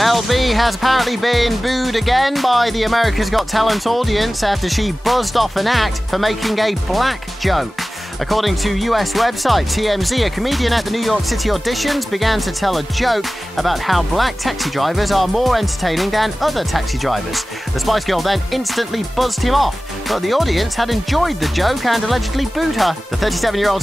Mel B has apparently been booed again by the America's Got Talent audience after she buzzed off an act for making a black joke. According to US website TMZ, a comedian at the New York City auditions began to tell a joke about how black taxi drivers are more entertaining than other taxi drivers. The Spice Girl then instantly buzzed him off, but the audience had enjoyed the joke and allegedly booed her. The 37 year old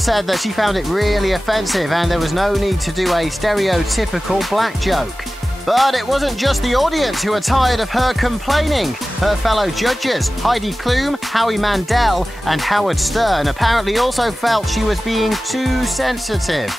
said that she found it really offensive and there was no need to do a stereotypical black joke. But it wasn't just the audience who were tired of her complaining. Her fellow judges, Heidi Klum, Howie Mandel, and Howard Stern, apparently also felt she was being too sensitive.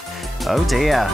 Oh dear.